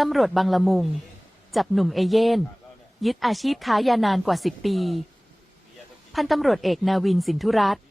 ตำรวจบางละมุง จับหนุ่มเอเย่น ยึดอาชีพค้ายานานกว่า 10 ปี พันตำรวจเอกนาวินสินธุรัตน์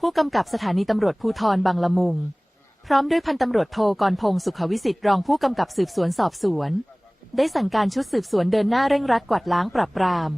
ผู้กำกับสถานีตำรวจภูธรบางละมุง พร้อมด้วยพันตำรวจโทกรพงศ์สุขวิสิทธิ์รองผู้กำกับสืบสวนสอบสวน ได้สั่งการชุดสืบสวนเดินหน้าเร่งรัดกวาดล้างปราบปราม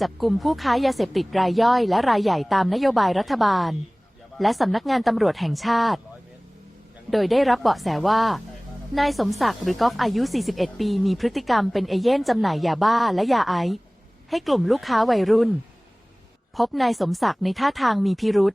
จับกลุ่มผู้ค้ายาเสพติดรายย่อยและรายใหญ่ตามนโยบายรัฐบาล และสำนักงานตำรวจแห่งชาติ โดยได้รับเบาะแสว่า นายสมศักดิ์หรือกอฟอายุ 41 ปี มีพฤติกรรมเป็นเอเย่นจำหน่ายยาบ้าและยาไอซ์ให้กลุ่มลูกค้าวัยรุ่น พบนายสมศักดิ์ในท่าทางมีพิรุษ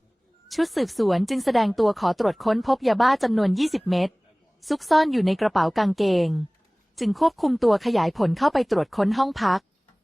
ชุดสืบสวนจึงแสดงตัวขอตรวจค้นพบยาบ้าจำนวน 20 เม็ดซุกซ่อนอยู่ในกระเป๋ากางเกง จึงควบคุมตัวขยายผลเข้าไปตรวจค้นห้องพัก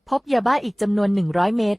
พบยาบ้าอีกจำนวน 100 เม็ด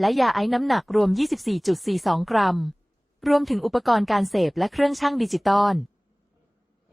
และยาไอซ์น้ำหนักรวม 24.42 กรัม รวมถึงอุปกรณ์การเสพและเครื่องชั่งดิจิตอล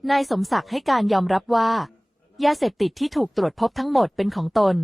นายสมศักดิ์ให้การยอมรับว่า ยาเสพติดที่ถูกตรวจพบทั้งหมดเป็นของตน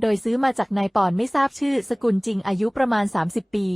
โดยซื้อมาจากนายปอนไม่ทราบชื่อสกุลจริงอายุประมาณ 30 ปี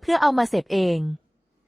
เพื่อเอามาเสพเอง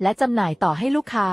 และจำหน่ายต่อให้ลูกค้า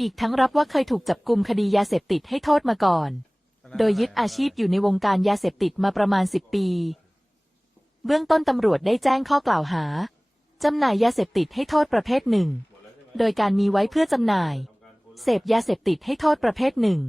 อีกทั้งรับว่าเคยถูกจับกลุ่มคดียาเสพติดให้โทษมาก่อน โดยยึดอาชีพอยู่ในวงการยาเสพติดมาประมาณ 10 ปี เบื้องต้นตำรวจได้แจ้งข้อกล่าวหาจำหน่ายยาเสพติดให้โทษประเภทหนึ่ง โดยการมีไว้เพื่อจำหน่าย เสพยาเสพติดให้โทษประเภทหนึ่ง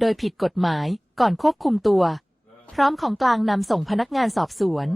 โดยผิดกฎหมายก่อนควบคุมตัว พร้อมของกลางนำส่งพนักงานสอบสวน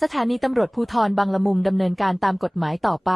สถานีตำรวจภูธรบางละมุงดำเนินการตามกฎหมายต่อไป